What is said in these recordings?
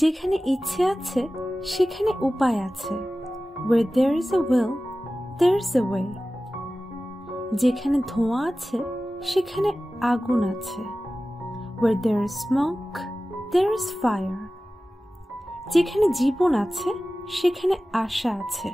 যেখানে ইচ্ছে আছে সেখানে উপায় আছে where there is a will there is a way যেখানে ধোঁয়া আছে সেখানে আগুন আছে where there is smoke there is fire যেখানে জীবন আছে সেখানে আশা আছে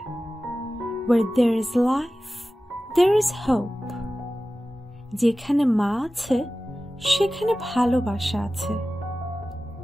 where there is life there is hope যেখানে মা আছে সেখানে ভালোবাসা আছে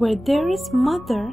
where there is mother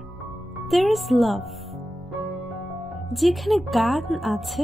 there is love যেখানে গান আছে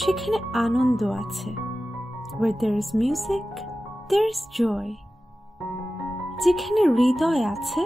সেখানে আনন্দ আছে where there is music there is joy যেখানে হৃদয় আছে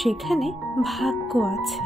সেখানে ভাগ্য আছে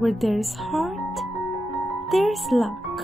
where there is heart there is luck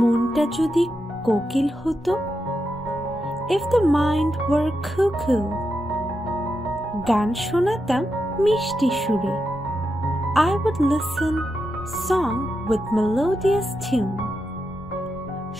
মনটা যদি কোকিল হতো if the mind were cuckoo গান শোনাতাম মিষ্টি সুরে I would listen song with melodious tune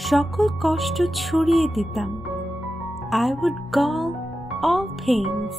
সকল কষ্ট ছড়িয়ে দিতাম I would gall all pains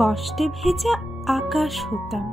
কষ্টে ভেজা আকাশ হতাম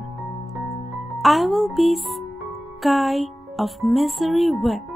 I will be sky of misery wet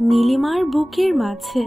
নীলিমার বুকের মাঝে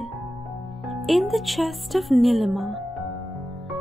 in the chest of Nilima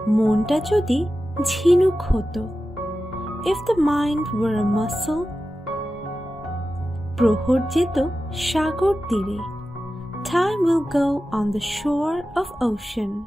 মনটা যদি ঝিনুক হতো if the mind were mussel প্রহর যেত সাগর তীরে। Time will go on the shore of ocean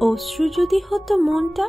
অশ্রু যদি হতো মনটা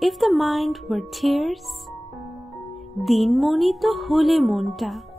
if the mind were tears দিনমণি তো হলে মনটা।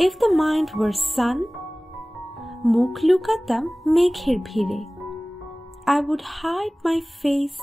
if the mind were sun মুখ লুকাতাম মেঘের ভিড়ে I would hide my face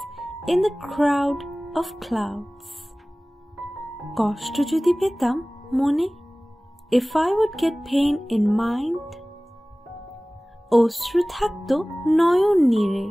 in the crowd of clouds কষ্ট যদি পেতাম মনে if I would get pain in mind অশ্রু থাকতো নয়ন নীড়ে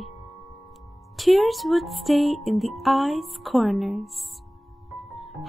tears would stay in the eyes corners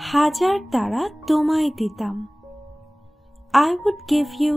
হাজার তারা তোমায় দিতাম I would give you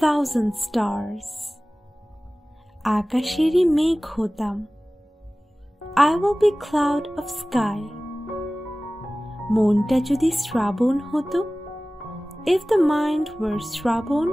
thousand stars আকাশেরই মেঘ হতাম I will be cloud of sky মনটা যদি শ্রাবণ হতো if the mind were শ্রাবণ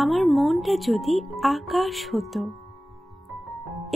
আমার মনটা যদি আকাশ হতো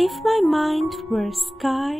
if my mind were sky